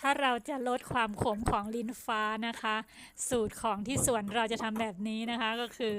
ถ้าเราจะลดความขมของลิ้นฟ้านะคะ สูตรของที่สวนเราจะทำแบบนี้นะคะก็คือ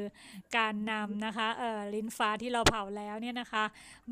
การนำนะคะเอ่อลิ้นฟ้าที่เราเผาแล้วเนี่ยนะคะ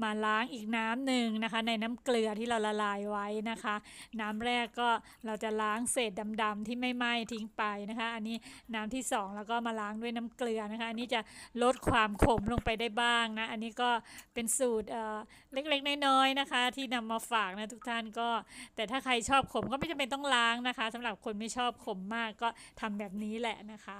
มาล้างอีกน้ำหนึ่งนะคะ ในน้ำเกลือที่เราละลายไว้นะคะ น้ำแรกก็เราจะล้างเศษดำๆที่ไม่ไหม้ทิ้งไปนะคะ อันนี้น้ำที่สองแล้วก็มาล้างด้วยน้ำเกลือนะคะ อันนี้จะลดความขมลงไปได้บ้างนะ อันนี้ก็เป็นสูตรเออเล็กๆน้อยๆนะคะ ที่นำมาฝากนะทุกท่านก็ แต่ถ้าใครชอบขมก็ไม่จำเป็นต้องล้างนะคะสำหรับคนไม่ชอบขมมากก็ทำแบบนี้แหละนะคะ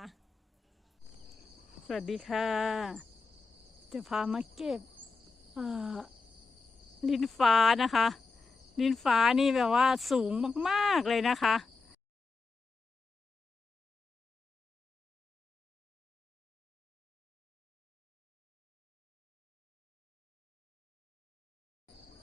สวัสดีค่ะ จะพามาเก็บลิ้นฟ้านะคะ ลิ้นฟ้านี่แบบว่าสูงมากๆเลยนะคะ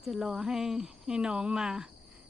จะรอให้ให้น้องมา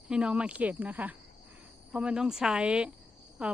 ให้น้องมาเก็บนะคะ เพราะมันต้องใช้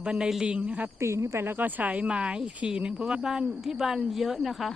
บันไดลิงนะคะปีนขึ้นไปแล้วก็ใช้ไม้อีกทีหนึ่งเพราะว่าบ้านที่บ้านเยอะนะคะ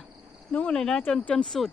นู่นเลยนะจนจนสุด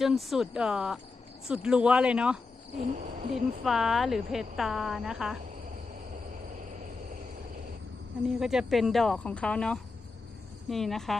จนสุดเอ่อสุดรั้วเลยเนาะดินดินฟ้าหรือเพตานะคะ อันนี้ก็จะเป็นดอกของเขาเนาะนี่นะคะ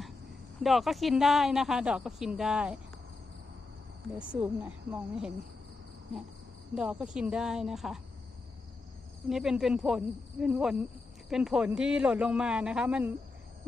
ดอกก็กินได้นะคะ ดอกก็กินได้ เดี๋ยวซูมหน่อยมองไม่เห็นดอกก็กินได้นะคะ นนี้เป็นเป็นผลเป็นผลเป็นผลที่หล่นลงมานะคะ มัน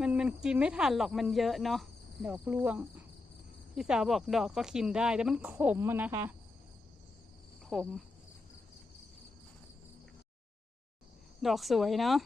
มันมันกินไม่ทันหรอกมันเยอะเนาะดอกร่วงพี่สาวบอกดอกก็กินได้แต่มันขมอะนะคะ ขม ดอกสวยเนาะ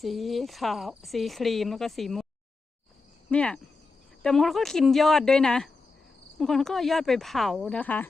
สีขาวสีครีมแล้วก็สีม่วงเนี่ย แต่บางคนก็กินยอดด้วยนะบางคนก็ยอดไปเผานะคะ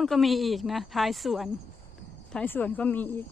นู้นก็มีอีกนะ ท้ายสวน ท้ายสวนก็มีอีก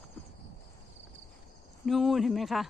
นู่นเห็นไหมคะ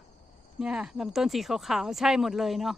เนี่ยลำต้นสีขาวๆ ใช่หมดเลยเนาะ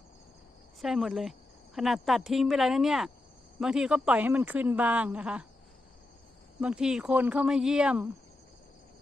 ใช่หมดเลย ขนาดตัดทิ้งไปแล้วนะเนี่ย บางทีก็ปล่อยให้มันขึ้นบ้างนะคะ บางทีคนเข้ามาเยี่ยม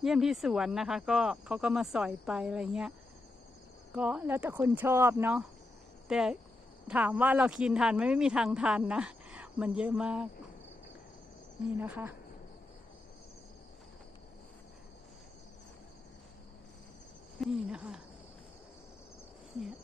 เยี่ยมที่สวนนะคะ ก็เขาก็มาสอยไปอะไรเงี้ย ก็แล้วแต่คนชอบเนาะ แต่ถามว่าเรากินทานไหมไม่มีทางทานนะ มันเยอะมาก นี่นะคะ นี่นะคะ เนี่ย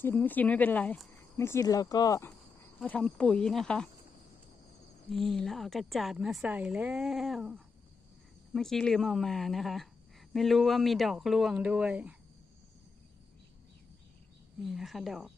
กินไม่กินไม่เป็นไร ไม่กินแล้วก็เอาทำปุ๋ยนะคะ นี่แล้วเอากระจาดมาใส่แล้ว เมื่อกี้ลืมเอามานะคะ ไม่รู้ว่ามีดอกร่วงด้วย นี่นะคะ ดอก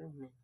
รึ่งหนึ่ง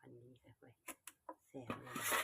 อันนี้แต่ไปแสบเลย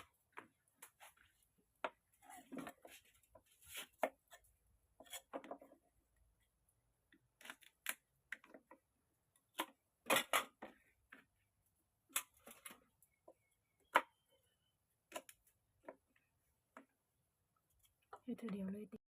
เธอเดียวเลยติ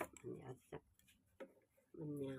อันนี้เอาสัก มัน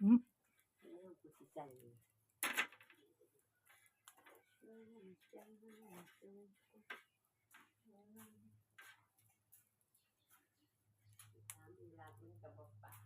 ยาวไป อืม อืม แล้วกูสิใส่ช่วยจังช่วยถามอีหลามันก็บ่ปาก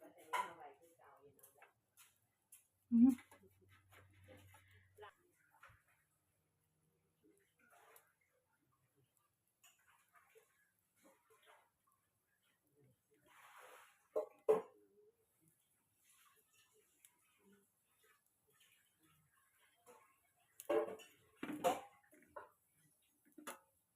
ว่าแต่นี่เอาไว้คือเก่าอยู่นั่นแหละ อืม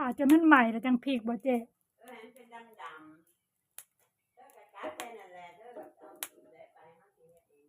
ถ่าจนมันใหม่แล้วจังพริกบ่เจ๊เออมันเป็นดำดำๆเธอก็กัดไปนั่นแหละเธอก็ต้องได้ไปหากินเอง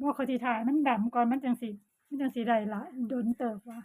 บ่เขาสิถ่ายมันดำก่อนมันจังสิมันจังสิได้ละโดนเติบว่า